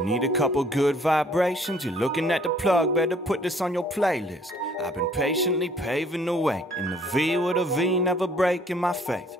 you need a couple good vibrations, you're looking at the plug, better put this on your playlist. I've been patiently paving the way in the V with a V, never breaking my faith.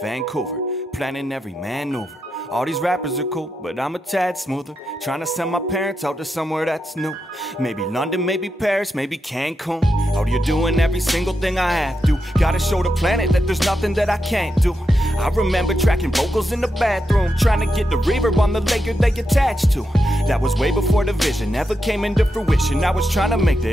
Vancouver, planning every maneuver. All these rappers are cool, but I'm a tad smoother. Trying to send my parents out to somewhere that's new. Maybe London, maybe Paris, maybe Cancun. Out here doing every single thing I have to. Gotta show the planet that there's nothing that I can't do. I remember tracking vocals in the bathroom, trying to get the reverb on the layer they attached to. That was way before the vision ever came into fruition. I was trying to make the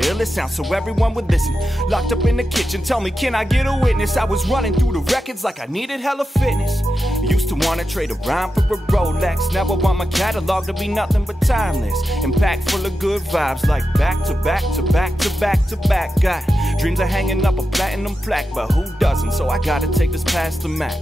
illest sound so everyone would listen. Locked up in the kitchen, tell me, can I get a witness? I was running through the records like I needed hella fitness. Used to wanna trade a rhyme for a Rolex. Now I want my catalog to be nothing but timeless. And packed full of good vibes, like back to back to back to back to back. Got dreams of hanging up a platinum plaque, but who doesn't? So I gotta take this past the map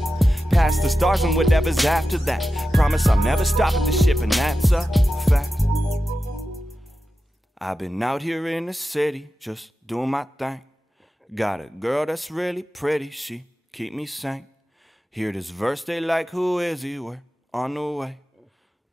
past the stars and whatever's after that. Promise I'm never stopping the ship, and that's a fact. I've been out here in the city, just doing my thing. Got a girl that's really pretty, she keep me sane. Hear this verse, they like, who is he? We're on the way.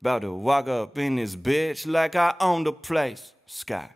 About to walk up in this bitch like I own the place. Sky.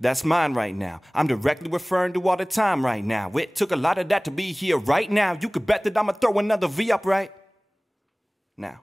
That's mine right now. I'm directly referring to all the time right now. It took a lot of that to be here right now. You could bet that I'ma throw another V up right now.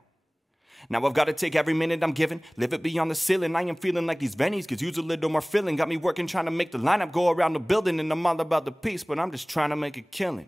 Now I've got to take every minute I'm given, live it beyond the ceiling. I am feeling like these bennies could use a little more filling. Got me working trying to make the lineup go around the building, and I'm all about the peace, but I'm just trying to make a killing.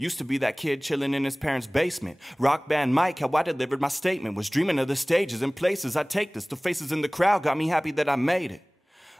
Used to be that kid chilling in his parents' basement. Rock band Mike, how I delivered my statement. Was dreaming of the stages and places I take this. The faces in the crowd got me happy that I made it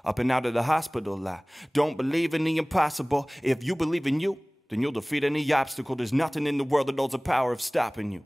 up and out of the hospital. I don't believe in the impossible. If you believe in you, then you'll defeat any obstacle. There's nothing in the world that holds the power of stopping you.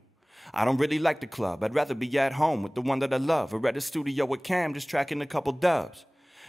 I don't really like the club. I'd rather be at home with the one that I love, or at the studio with Cam, just tracking a couple dubs.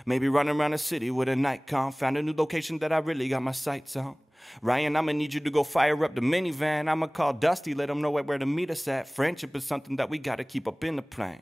Maybe running around the city with a night Nikon. Found a new location that I really got my sights on. Ryan, I'ma need you to go fire up the minivan. I'ma call Dusty, let him know where to meet us at. Friendship is something that we gotta keep up in the plane.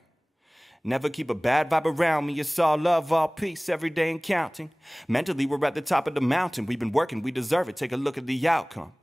Never keep a bad vibe around me. It's all love, all peace, every day and counting. Mentally, we're at the top of the mountain. We've been working, we deserve it. Take a look at the outcome.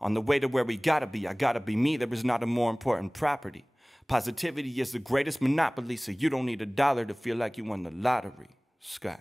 On the way to where we gotta be, I gotta be me. There is not a more important property. Positivity is the greatest monopoly, so you don't need a dollar to feel like you won the lottery. Scott.